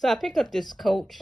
So I picked up this Coach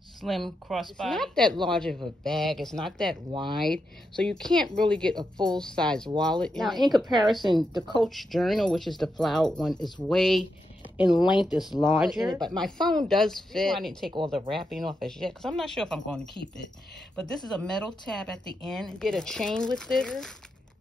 slim crossbody. It's not that large of a bag. It's not that wide. So you can't really get a full-size wallet. In now, in comparison, the Coach Journal, which is the flowered one, is way in length is larger. But my phone does fit. I didn't take all the wrapping off as yet because I'm not sure if I'm going to keep it. But this is a metal tab at the end. You get a chain with this.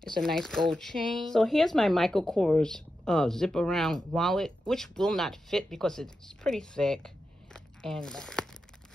It's a nice gold chain. So here's my Michael Kors uh, zip around wallet, which will not fit because it's pretty thick. And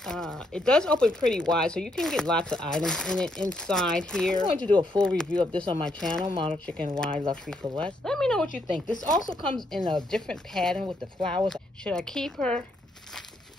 uh, it does open pretty wide, so you can get lots of items in it inside here. I'm going to do a full review of this on my channel, Model Chick NY Luxury for Less. Let me know what you think. This also comes in a different pattern with the flowers. Should I keep her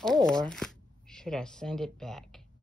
or should I send it back?